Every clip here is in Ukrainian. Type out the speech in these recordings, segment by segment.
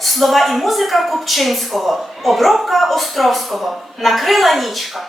Слова і музика Купчинського, обробка Островського, накрила нічка.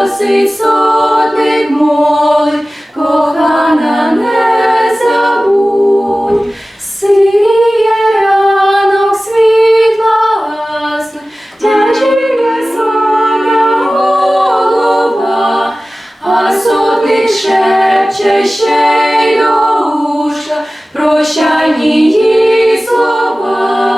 просить сотник мой, кохана не забудь, сиє ранок світла гасне, тяжіє соня голова, а сотник шепче ще.